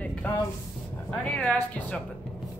Nick, um, I need to ask you something.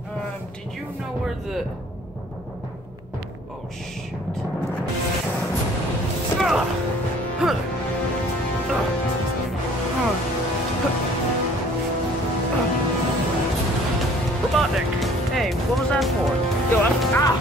Um, did you know where the... Oh, shit. Robotnik! Hey, what was that for? Yo, I'm... Ah!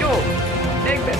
Yo! Eggman!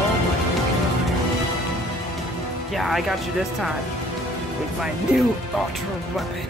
Oh my. Yeah, I got you this time. With my new ultra weapon.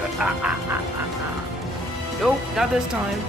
nope, not this time.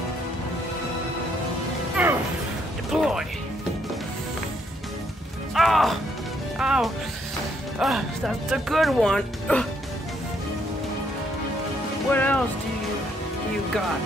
Deploy! Ah! Ow! Ah, that's a good one. What else do you you got?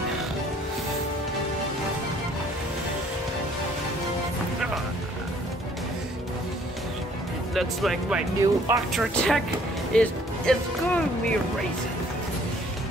Looks like my new Ultra Tech is it's going to be amazing.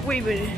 Wait a minute,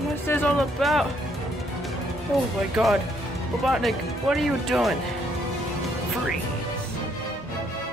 what's this all about? Oh my god, Robotnik, what are you doing? Freeze!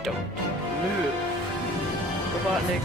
Don't move. Robotnik,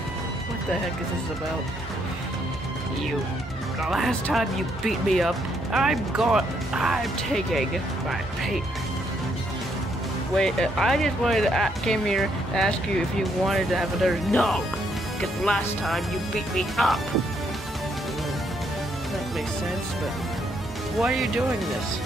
what the heck is this about? You, the last time you beat me up, I'm gone. I'm taking my paper. Wait, uh, I just wanted to a came here to ask you if you wanted to have another. No, because last time you beat me up. That makes sense, but why are you doing this?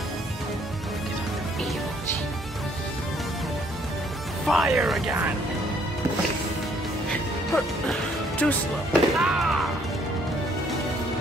Because I'm evil. Fire again! Too slow. Ah!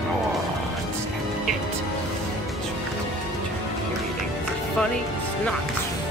Oh, it's it. Funny? It's not.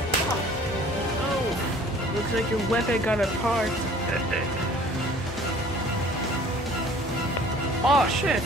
Looks like your weapon got a part. oh shit!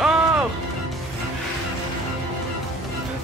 Oh!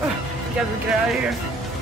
Uh, gotta get out of here.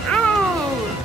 Oh!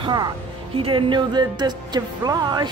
Ha! He didn't know that this could fly.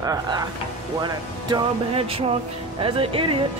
Uh, what a dumb hedgehog as an idiot.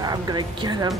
I'm gonna get him.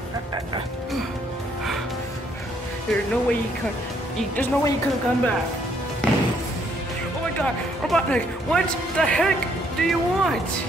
There's no way he could. He, there's no way he could have come back. Robotnik, what the heck do you want?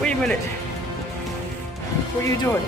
Wait a minute. What are you doing?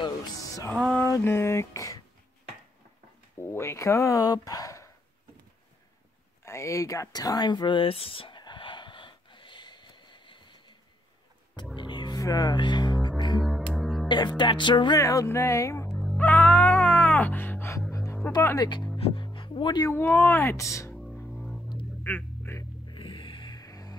Oh, Sonic. Wake up. I ain't got time for this. If, uh, if that's a real name. Ah! Robotnik, what do you want?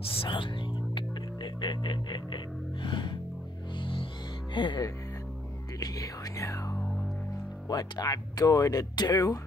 Sonic. You know what I'm going to do?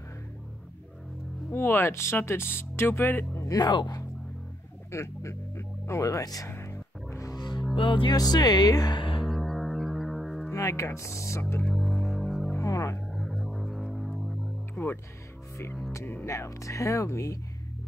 What? Something stupid? No. Oh, what? Well, you see, I got something. Hold on. What? Now tell me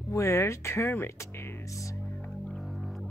where Kermit is.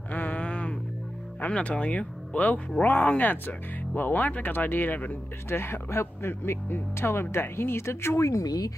Um, I'm not telling you. Well, wrong answer. Well, one, because I need him to help me tell him that he needs to join me,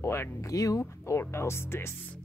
or you, or else this.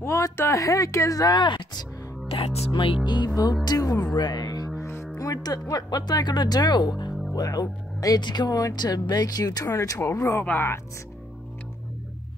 What the heck is that? That's my evil doom ray. What the, what, what's that gonna do? Well, it's going to make you turn into a robot.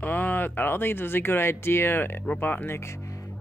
Uh, I don't think this is a good idea, Robotnik.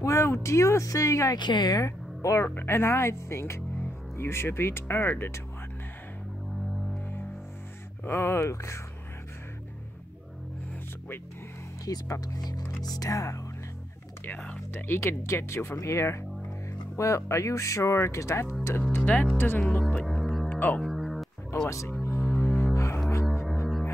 Well, do you think I care? Or, and I think you should be turned into one. Oh, crap. So, wait, he's about to down. Yeah, he can get you from here. Well, are you sure? Because that, that doesn't look like... Oh. Oh, I see.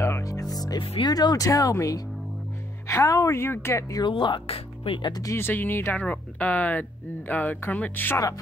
Oh, yes. If you don't tell me, how you get your luck? Wait, uh, did you say you need Dr. Uh, uh, Kermit? Shut up!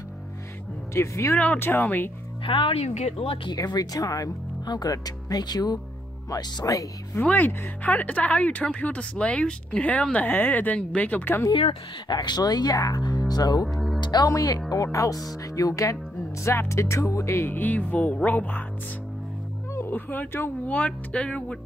If you don't tell me, how do you get lucky every time? I'm gonna make you my slave. Wait, how, is that how you turn people to slaves? You hit them the head and then make them come here? Actually, yeah. So, tell me or else you'll get zapped into a evil robot. Oh, I don't want, I.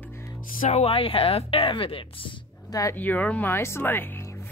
So I have evidence that you're my slave.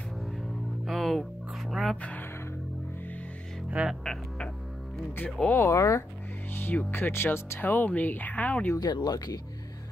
Oh, crap. Uh, uh, uh, or you could just tell me how you get lucky.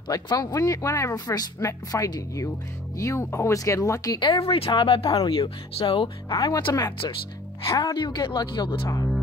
Like from when you, when I ever first met fighting you, you always get lucky every time I battle you. So I want some answers. How do you get lucky all the time?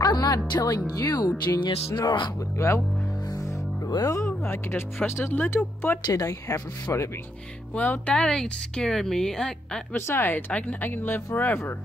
I'm not telling you, genius. No, well, well, I can just press this little button I have in front of me. Well, that ain't scaring me. I, I, besides, I can I can live forever.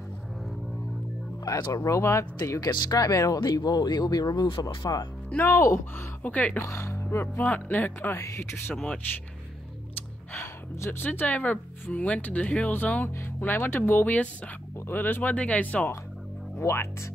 As a robot, then you get scrap metal, then you will, it will be removed from a file. No! Okay, Robotnik, I hate you so much. Since I ever went to the Hero Zone, when I went to Mobius, well, there's one thing I saw. What?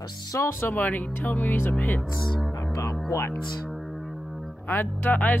I saw somebody tell me some hints about what. I, I,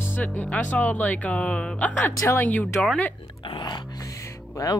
I saw like, uh, I'm not telling you, darn it. Well,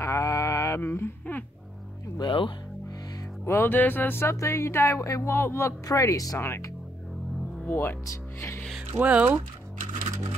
um, hmm. Well, well, there's uh, something that it won't look pretty, Sonic. What? Well,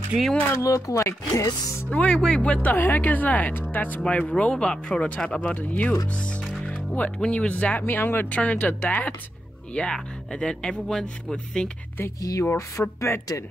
do you want to look like this? Wait, wait, what the heck is that? That's my robot prototype I'm about to use. What, when you zap me, I'm gonna turn into that? Yeah, and then everyone would think that you're forbidden.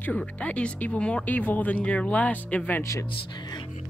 Sure, that is even more evil than your last inventions.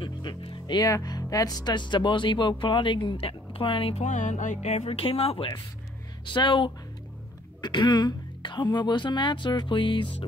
yeah, that's that's the most evil plotting planning plan I ever came up with. So, come up with some answers, please.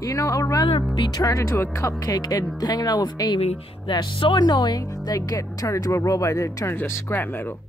You know, I would rather be turned into a cupcake and hanging out with Amy that's so annoying that get turned into a robot than turn into scrap metal.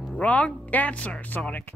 Wrong answer, Sonic.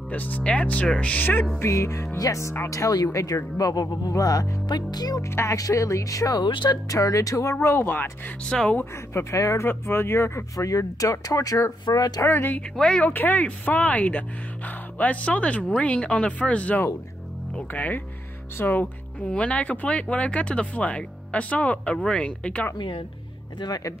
The answer should be yes, I'll tell you in your blah blah blah blah blah. But you actually chose to turn into a robot. So prepare for, for your for your torture for eternity. Wait, okay, fine. I saw this ring on the first zone. Okay, so when I complete when I got to the flag, I saw a ring. It got me in. And then I and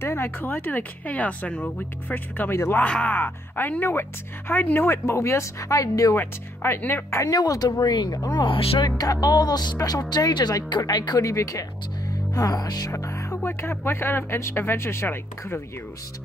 then I collected a Chaos Emerald, which first becoming the Laha. I knew it. I knew it, Mobius. I knew it. I knew. I knew it was the ring. Oh, I should have got all those special changes. I could. I couldn't even get. Ah, oh, what kind? What kind of adventure shot I could have used?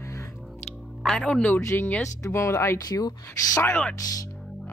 I don't know, genius. The one with IQ. Silence.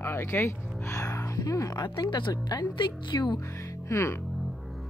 Okay. Hmm. I think that's a. I think you. Hmm.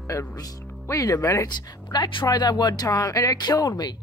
Was, Wait a minute. But I tried that one time and it killed me.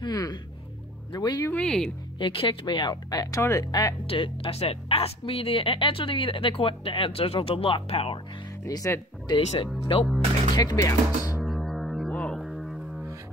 Hmm. What do you mean? It kicked me out. I told it. I, did, I said, ask me the answer the, the, the answers of the lock power. And he said, he said, nope. It kicked me out. Whoa.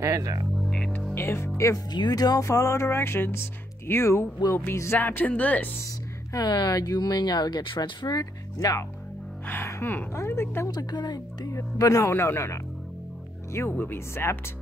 And, uh, and if if you don't follow directions, you will be zapped in this. Uh, you may not get transferred. No. Hmm. I think that was a good idea. But no, no, no, no you will be zapped,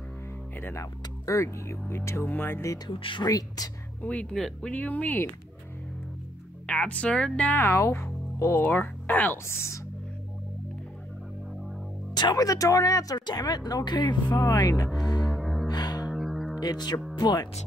and then I'll turn you into my little treat. Wait, what do you mean? Answer now, or else. Tell me the darn answer, damn it! Okay, fine. It's your butt.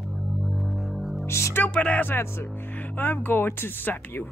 Stupid ass answer! I'm going to zap you.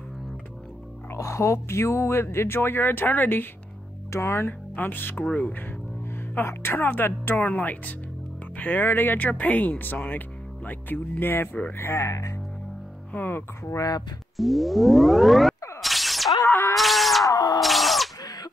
I hope you enjoy your eternity. Darn, I'm screwed. Oh, turn off that darn light. Prepare to get your pain, Sonic, like you never had. Oh, crap. Ah!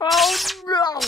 Oh, no!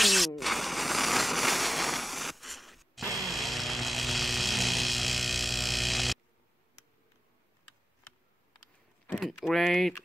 Wait.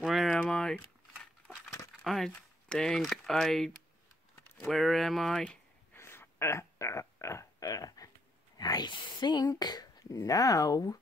Where am I? I think I... Where am I? I think now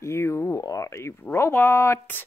you are a robot.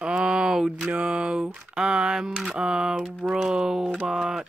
Oh no, I'm a robot.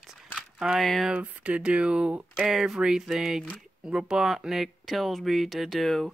I have to do everything Robotnik tells me to do.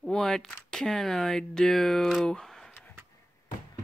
What can I do?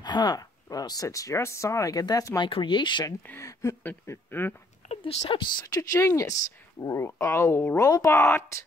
Huh, Well, since you're Sonic and that's my creation, this app's such a genius. Oh, robot!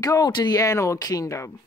Go to the animal kingdom.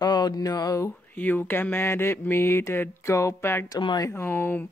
Oh no, you commanded me to go back to my home.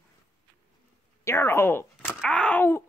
Ear hole! Ow!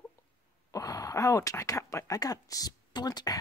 Oh, ouch! I got my, I got splinter.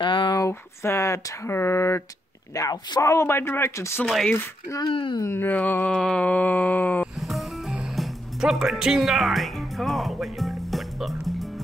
Oh, that hurt. Now follow my directions, slave. No. Brooklyn Team Guy. Oh, wait a minute. What? Uh,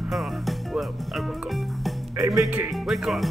huh. Well, I woke up. Hey, Mickey, wake up.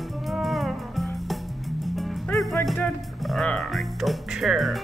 Hey, Plankton. Uh, I don't care.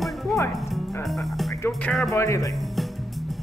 Wait, what? Uh, I don't care about anything.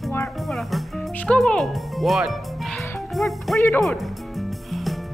What? Whatever. Scoobo! What? What? What are you doing?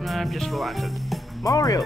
I'm just relaxing. Mario!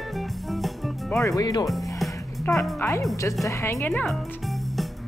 Mario, what are you doing? I am just hanging out.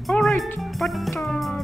Alright, but, uh,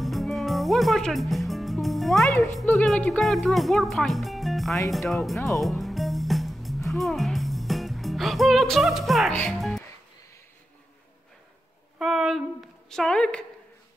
one question. Why are you looking like you got under a water pipe? I don't know. oh, look, Sonic's back! Um, Sonic?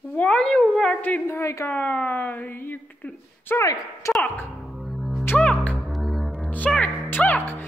Why are you acting like, uh, you... Sonic, talk! Talk! Sonic, talk!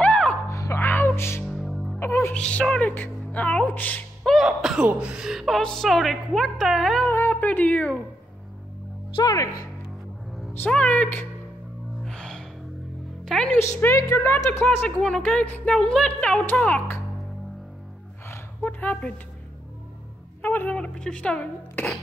Ah! Ouch! Oh, Sonic! Ouch! Oh, oh, Sonic, what the hell happened to you? Sonic! Sonic! Can you speak? You're not the classic one, okay? Now let now talk! What happened? I want to put your stomach.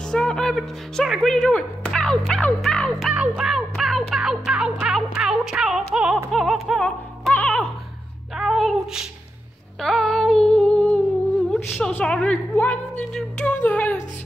The hell? So, uh, Sonic, what are you doing? Ow, ow, ow, ow, ow, ow, ow, ow, ow, ouch, ow, oh, oh, ouch, ouch, so Sonic, why did you do that?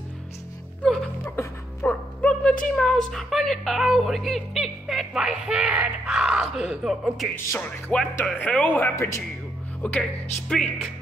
Brooklyn T Mouse, I need, oh, it, it hit my head, ah. Okay, Sonic, what the hell happened to you? Okay, speak.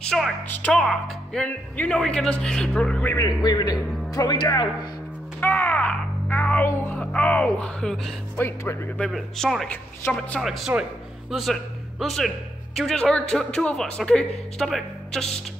Sonic, talk. You're, you know you can listen. Wait a minute, wait a minute. Throw me down. Ah! Ow! Ow! Wait, wait, wait, wait minute. Sonic! Stop it, Sonic, Sonic! Listen, listen! You just heard two, two of us, okay? Stop it! Just.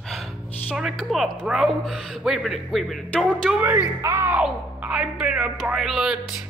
Sonic, come on, bro! Wait a minute, wait a minute. Don't do me! Ow! I've been a pilot!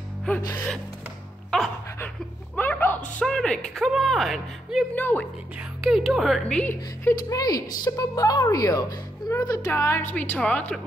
Oh, oh, Sonic, come on! You know it. Okay, don't hurt me. It's me, Super Mario. Remember the times we talked at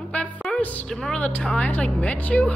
first? Remember the times I met you?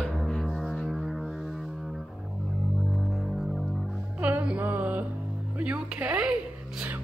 Um, uh, are you okay?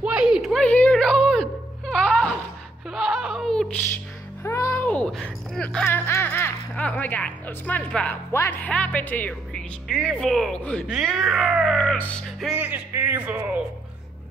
Wait, what are you doing? Ah, ouch! Oh, ah, ah, ah. oh my God, oh, SpongeBob, what happened to you? He's evil. Yes, he's evil.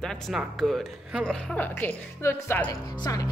That's not good. okay, look, Sonic, Sonic,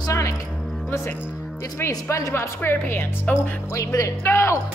Sonic. Listen, it's me, SpongeBob SquarePants. Oh, wait a minute, no!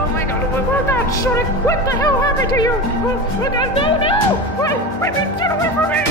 Oh my god, oh my god, Sonic, what the hell happened to you? Oh my god, no, no! Wait, wait, get away from me!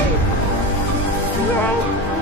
No!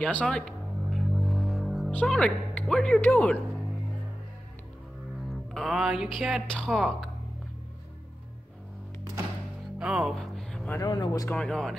Yeah, Sonic? Sonic, what are you doing? Uh, you can't talk. Oh, I don't know what's going on.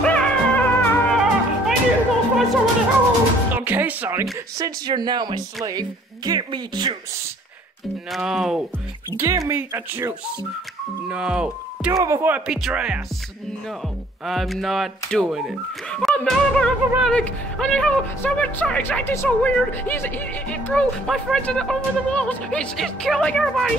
Ah! I need to go find someone to help! Okay, Sonic, since you're now my slave, get me juice. No. Give me a juice. No. Do it before I beat your ass. No, I'm not doing it. I'm melodramatic. I need help. Someone, Sonic's acting so weird. He's he, he threw my friends in the, over the walls. He's, he's killing everybody.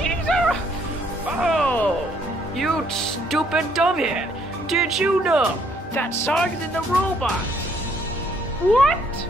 He's uh... Oh, you stupid dumbhead. Did you know that Sonic is the robot? What?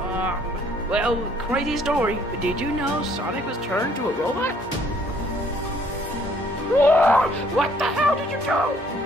Um, well, crazy story, but did you know Sonic was turned to a robot? Whoa! What the hell did you do?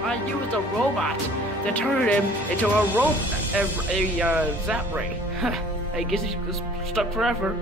I used a robot to turn him into a rope, a, a uh, zap ray. I guess he's stuck forever.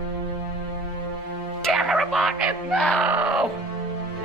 Damn it, robot! No!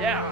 Yeah.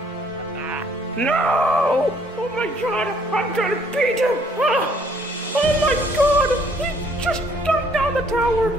Ah. No! Oh my god, I'm gonna beat him! Ah. Oh my god! He just jumped down the tower!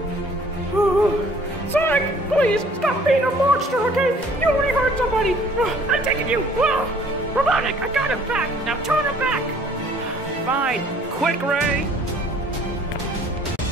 Sonic, please stop being a monster, okay? You already hurt somebody. I'm taking you. Robotnik, I got him back. Now turn him back. Fine. Quick, Ray.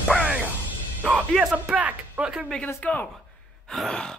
Bang! Oh, yes, I'm back. Oh, I couldn't make this go.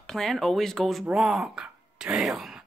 Plan always goes wrong. Damn.